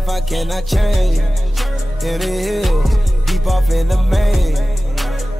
life I cannot change. In the hills, deep off in the main.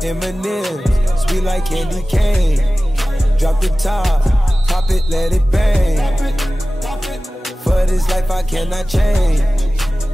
Eminem, sweet like candy cane. Drop the top, pop it, let it bang. For this life I cannot change.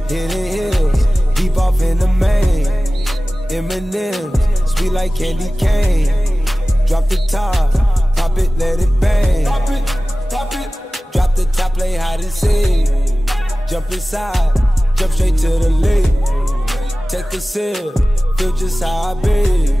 In the hills, deep off in the main. Eminem, sweet like candy cane. Drop the top, pop it, let it bang. Drop the top, play hide and seek. Jump inside, jump straight to the lead. Take a sip, feel just how I be.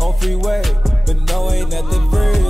On freeway, but no, ain't nothing free.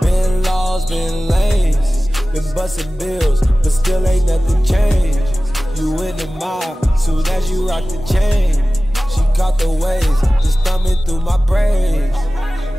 Been laws, been lanes, been busting bills, but still ain't nothing changed. You in the mob, soon as you rock the chain. She caught the waves, just thumbing through my braids.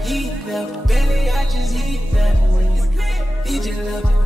Heat up, belly, I just heat up. He just love it,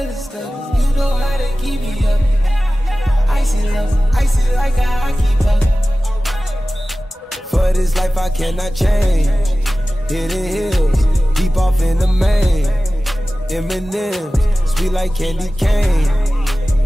Feeling stuck, you know how to keep me up. Icy love, icy like a hockey puck. For this life I cannot change. Hidden hills, deep off in the main. Eminem, sweet like candy cane.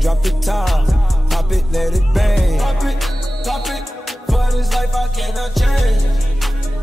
Drop the top, pop it, let it bang. Pop it, pop it. For this life I cannot change.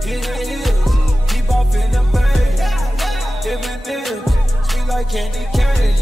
Hidden hills, deep off in the main. Sweet like candy cane.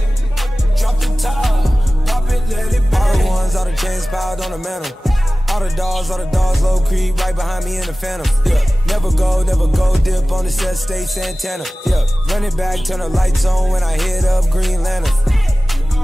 Drop the top, pop it, let it bang. All the ones, all the chains piled on the mantle. All the dogs, all the dogs, low creep, right behind me in the phantom. Yeah, never go, never go, dip on the set, stay Santana. Yeah, run it back, turn the lights on when I hit up Green Lantern.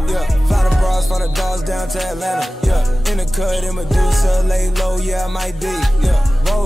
Yeah, fly the bras, fly the dogs down to Atlanta. Yeah, in the cut, in Medusa, lay low, yeah, I might be. Yeah,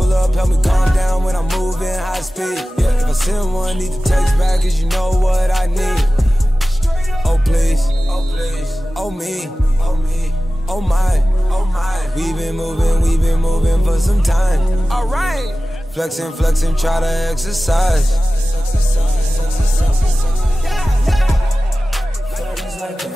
roll up, help me calm down when I'm moving high speed. Yeah, if I send one, need to text back, cause you know what I need. Oh, please, oh, please, oh, me, oh, me. Oh my, oh my. We been moving, we've been moving for some time. Alright. Flexing, flexing, try to exercise.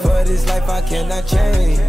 For this life I cannot change.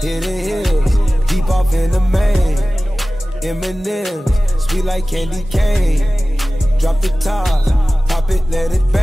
Hidden hills, deep off in the main. Eminem, sweet like candy cane. Drop the top, pop it, let it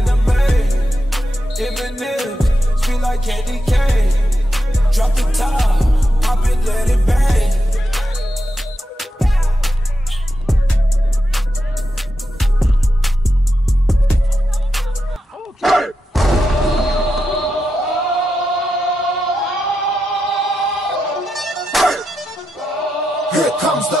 Here comes the,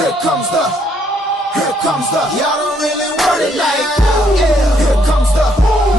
here comes the, here comes the. Y'all don't really want it like that. Yeah. Here comes the,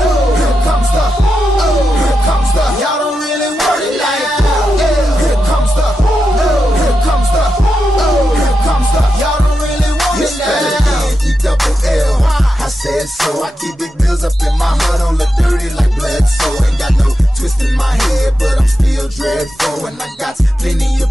no. Here comes the, oh. Here comes the. Y'all don't really want it like that. Yeah. Here comes the, no. Here comes the, oh. Here comes the. Y'all don't really want it like that. Double L. I said so. I keep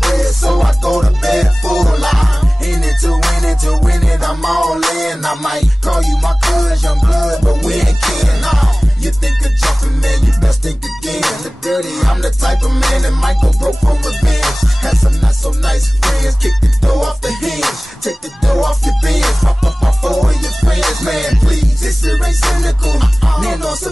bread, so I go to bed full line. In it to win it, to win it, I'm all in. I might call you my cuz, young blood, but we ain't kin. Nah, you think of jumping, man, you best think again. The dirty, I'm the type of man that might go broke for revenge.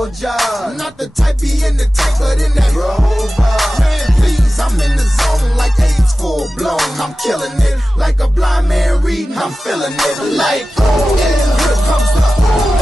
Soldier, not the type be in the tank, but in that rover. Man, please, I'm in the zone like AIDS full blown. I'm killing it like a blind man reading. I'm feeling it like oh yeah. Here comes the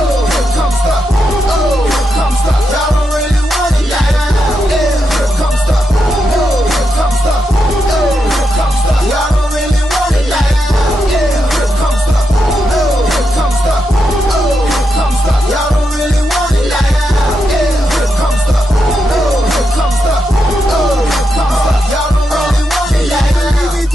oh, here comes the oh,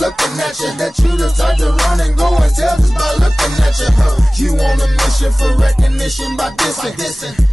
looking at you. That you decide to run and go and tell just by looking at you. You on a mission for recognition by dissing.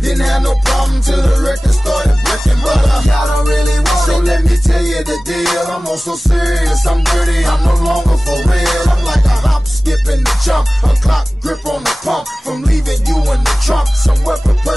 Didn't have no problem till the record started breaking, but uh, I don't really want so it. So let me tell you the deal. I'm also serious. I'm dirty. I'm no longer for real. I'm like a hop, skip, and a jump. A clock grip on the pump from leaving you in the trunk. Somewhere prepared.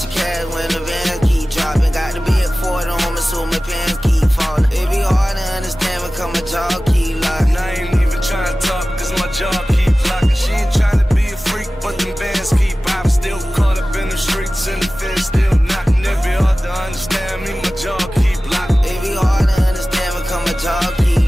bunch of cash when the van keep dropping. Got the big Ford on me, so my pants keep falling. It be hard to understand when come a job keep locking. I ain't even trying to talk, cause my job keep locking. She ain't trying to be a freak, but them bands keep popping. Still caught up in the streets and the fence still knocking. It be hard to understand me, my job keep locking. It be hard to understand when come a job keep.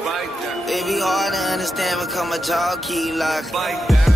Bite down. It be hard to understand when come a job keep locking. Bite down.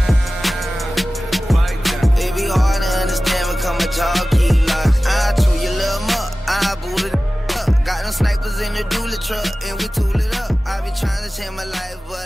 change my life, but